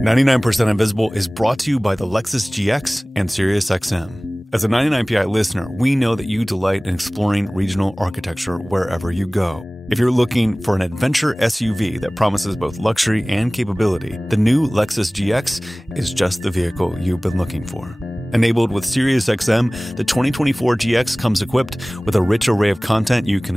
99% Invisible is brought to you by the Lexus GX and SiriusXM. As a 99PI listener, we know that you delight in exploring regional architecture wherever you go. If you're looking for an adventure SUV that promises both luxury and capability, the new Lexus GX is just the vehicle you've been looking for. Enabled with SiriusXM, the 2024 GX comes equipped with a rich array of content you can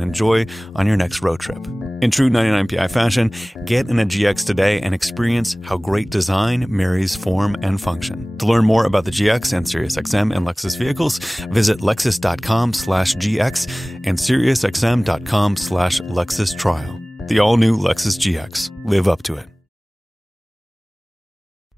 enjoy on your next road trip. In true 99PI fashion, get in a GX today and experience how great design marries form and function. To learn more about the GX and SiriusXM and Lexus vehicles, visit lexus.com slash GX and SiriusXM.com slash Lexus Trial. The all-new Lexus GX. Live up to it.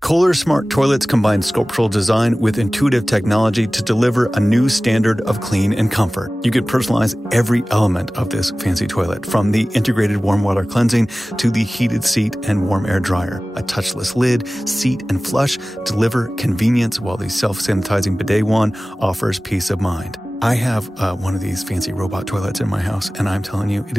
Kohler Smart Toilets combine sculptural design with intuitive technology to deliver a new standard of clean and comfort. You can personalize every element of this fancy toilet, from the integrated warm water cleansing to the heated seat and warm air dryer. A touchless lid, seat, and flush deliver convenience while the self-sanitizing bidet wand offers peace of mind. I have uh, one of these fancy robot toilets in my house, and I'm telling you, it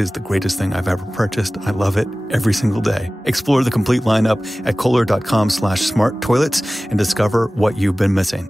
is the greatest thing I've ever purchased. I love it every single day. Explore the complete lineup at kohler.com slash smart toilets and discover what you've been missing.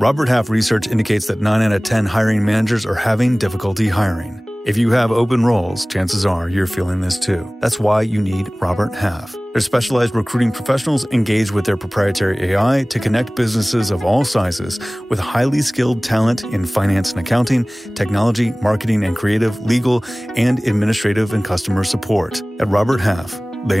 Robert Half research indicates that 9 out of 10 hiring managers are having difficulty hiring. If you have open roles, chances are you're feeling this too. That's why you need Robert Half. Their specialized recruiting professionals engage with their proprietary AI to connect businesses of all sizes with highly skilled talent in finance and accounting, technology, marketing and creative, legal, and administrative and customer support. At Robert Half, they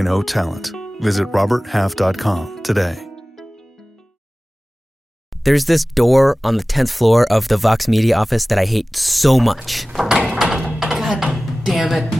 know talent. Visit RobertHalf.com today. There's this door on the 10th floor of the Vox Media office that I hate so much. God damn it.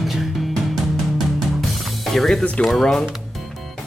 You ever get this door wrong?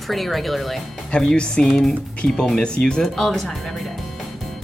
Pretty regularly. Have you seen people misuse it? All the time, every day.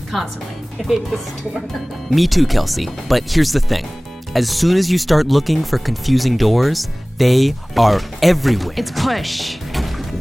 Constantly. I hate this door. Me too, Kelsey. But here's the thing as soon as you start looking for confusing doors, they are everywhere. It's push.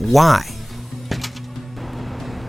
Why?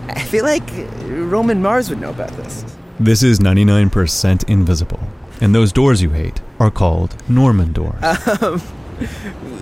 I feel like Roman Mars would know about this. This is 99% invisible, and those doors you hate are called Norman doors. Um,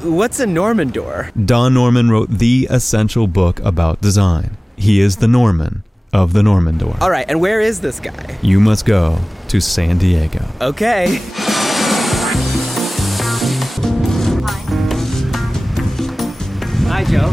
what's a Norman door? Don Norman wrote the essential book about design. He is the Norman of the Norman door. All right, and where is this guy? You must go to San Diego. Okay. Hi, Joe.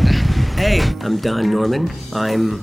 Hey. I'm Don Norman. I'm.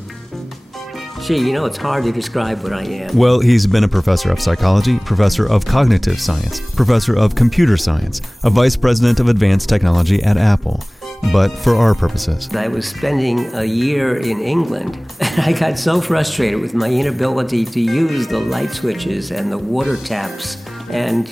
Gee, you know, it's hard to describe what I am. Well, he's been a professor of psychology, professor of cognitive science, professor of computer science, a vice president of advanced technology at Apple. But for our purposes, I was spending a year in England, and I got so frustrated with my inability to use the light switches and the water taps and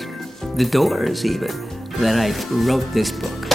the doors, even, that I wrote this book.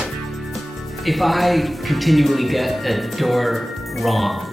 If I continually get a door wrong,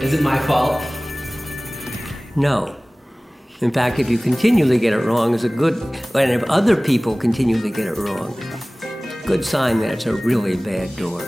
is it my fault? No. In fact, if you continually get it wrong, is a good, and if other people continually get it wrong, good sign that it's a really bad door.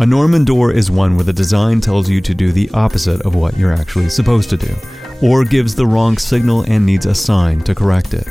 a Norman door is one where the design tells you to do the opposite of what you're actually supposed to do, or gives the wrong signal and needs a sign to correct it.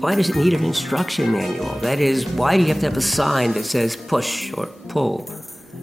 Why does it need an instruction manual? That is, why do you have to have a sign that says push or pull?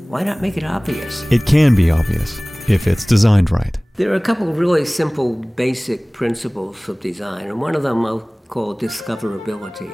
Why not make it obvious? It can be obvious if it's designed right. There are a couple of really simple, basic principles of design, and one of them I'll call discoverability.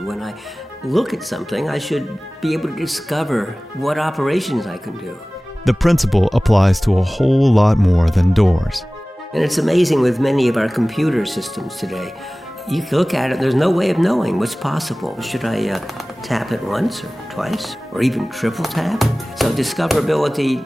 When I look at something, I should be able to discover what operations I can do. The principle applies to a whole lot more than doors. And it's amazing with many of our computer systems today. You look at it, there's no way of knowing what's possible. Should I uh, tap it once or twice or even triple tap? So, discoverability,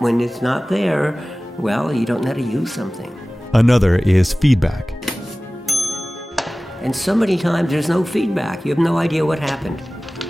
when it's not there, well, you don't know how to use something. Another is feedback. And so many times there's no feedback. You have no idea what happened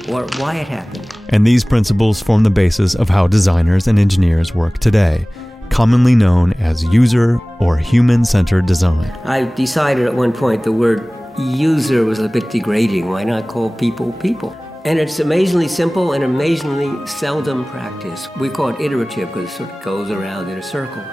or why it happened. And these principles form the basis of how designers and engineers work today, commonly known as user or human centered design. I decided at one point the word user was a bit degrading. Why not call people people? And it's amazingly simple and amazingly seldom practiced. We call it iterative because it sort of goes around in a circle.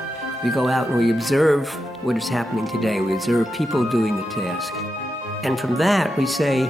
We go out and we observe what is happening today. We observe people doing the task. And from that, we say,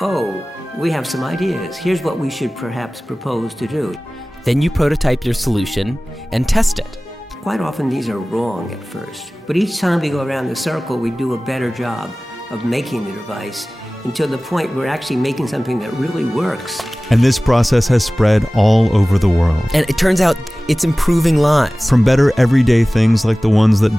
oh, we have some ideas. Here's what we should perhaps propose to do. Then you prototype your solution and test it. Quite often these are wrong at first, but each time we go around the circle, we do a better job of making the device until the point we're actually making something that really works. And this process has spread all over the world. And it turns out it's improving lives. From better everyday things like the ones that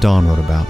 Don wrote about,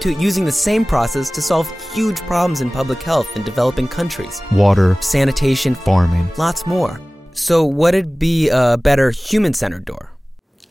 to using the same process to solve huge problems in public health in developing countries water, sanitation, farming, lots more. So, what'd be a better human centered door?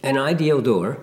An ideal door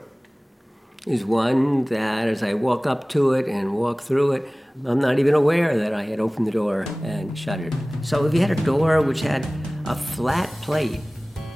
is one that, as I walk up to it and walk through it, I'm not even aware that I had opened the door and shut it. So, if you had a door which had a flat plate,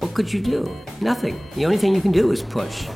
what could you do? Nothing. The only thing you can do is push.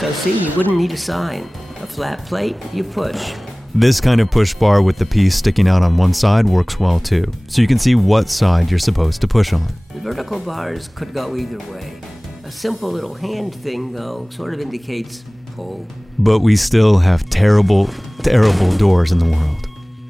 So, see, you wouldn't need a sign. A flat plate, you push. This kind of push bar with the piece sticking out on one side works well too, so you can see what side you're supposed to push on. The vertical bars could go either way. A simple little hand thing, though, sort of indicates pull. But we still have terrible, terrible doors in the world.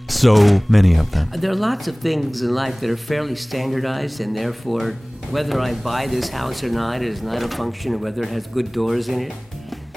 So many of them. There are lots of things in life that are fairly standardized, and therefore, whether I buy this house or not is not a function of whether it has good doors in it.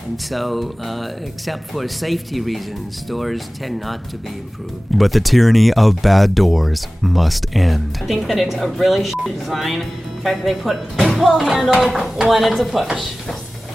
And so, uh, except for safety reasons, doors tend not to be improved. But the tyranny of bad doors must end. I think that it's a really shit design. In fact they put a pull handle when it's a push.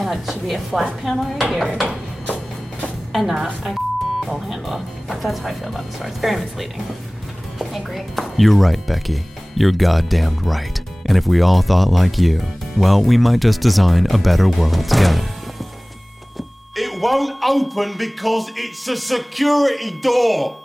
And it should be a flat panel right here. And not a pull handle. That's how I feel about this store. It's very misleading. I agree. You're right, Becky. You're goddamned right. And if we all thought like you, well, we might just design a better world together. It won't open because it's a security door.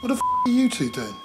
What the f are you two doing?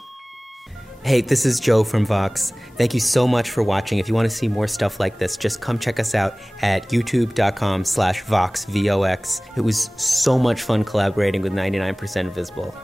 Hey, this is Joe from Vox. Thank you so much for watching. If you want to see more stuff like this, just come check us out at youtube.com slash Vox, V-O-X. It was so much fun collaborating with 99% Invisible.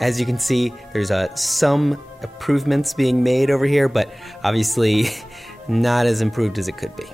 As you can see, there's uh, some improvements being made over here, but obviously not as improved as it could be.